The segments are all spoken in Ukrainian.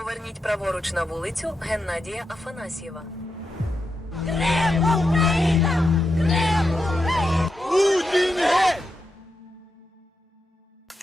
Поверніть праворуч на вулицю Геннадія Афанасьєва.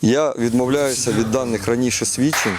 Я відмовляюся від даних раніше свідчень.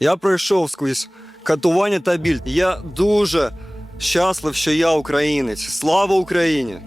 Я пройшов скрізь катування та біль. Я дуже щаслив, що я українець. Слава Україні!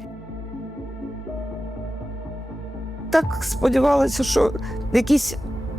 Так сподівалася, що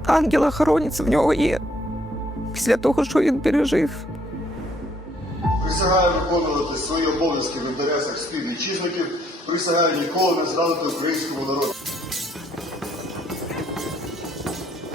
якийсь ангел-охоронець в нього є після того, що він пережив. Присягаю виконувати свої обов'язки в інтересах співвітчизників. Присягаю ніколи не зрадити українському народу.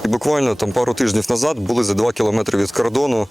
Буквально там пару тижнів назад були за два кілометри від кордону.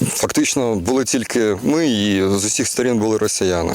Фактично були тільки ми, і з усіх сторін були росіяни.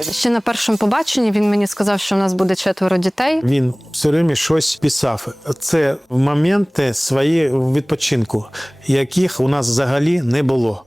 Ще на першому побаченні він мені сказав, що у нас буде четверо дітей. Він все время щось писав. Це моменти свої відпочинку, яких у нас взагалі не було.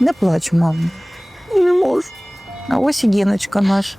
Не плач, мамо. Не можу. А ось і Гіночка наш.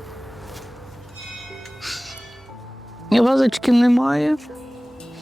І вазочки немає.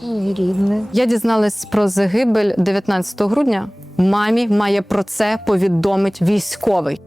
Рідний. Я дізналась про загибель 19 грудня. Мамі має про це повідомити військовий.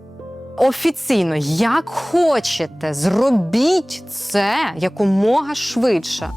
Офіційно, як хочете, зробіть це якомога швидше.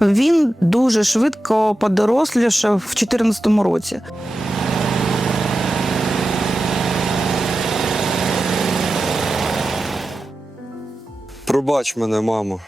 Він дуже швидко подорослішав в 2014 році. Пробач мене, мамо.